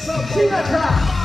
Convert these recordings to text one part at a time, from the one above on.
She got proud.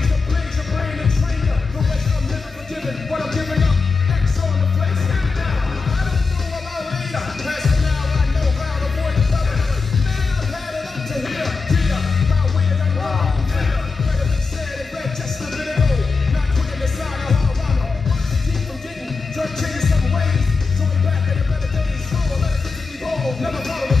Never thought of it.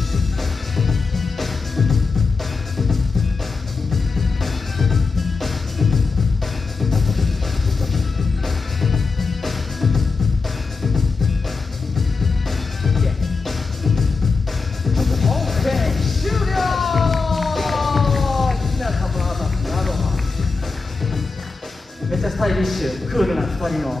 リッシュクールな2人の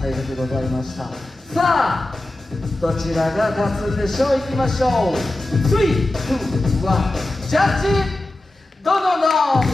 対決でございました。さあどちらが勝つんでしょう？いきましょう。321ジャッジ！どんどどん入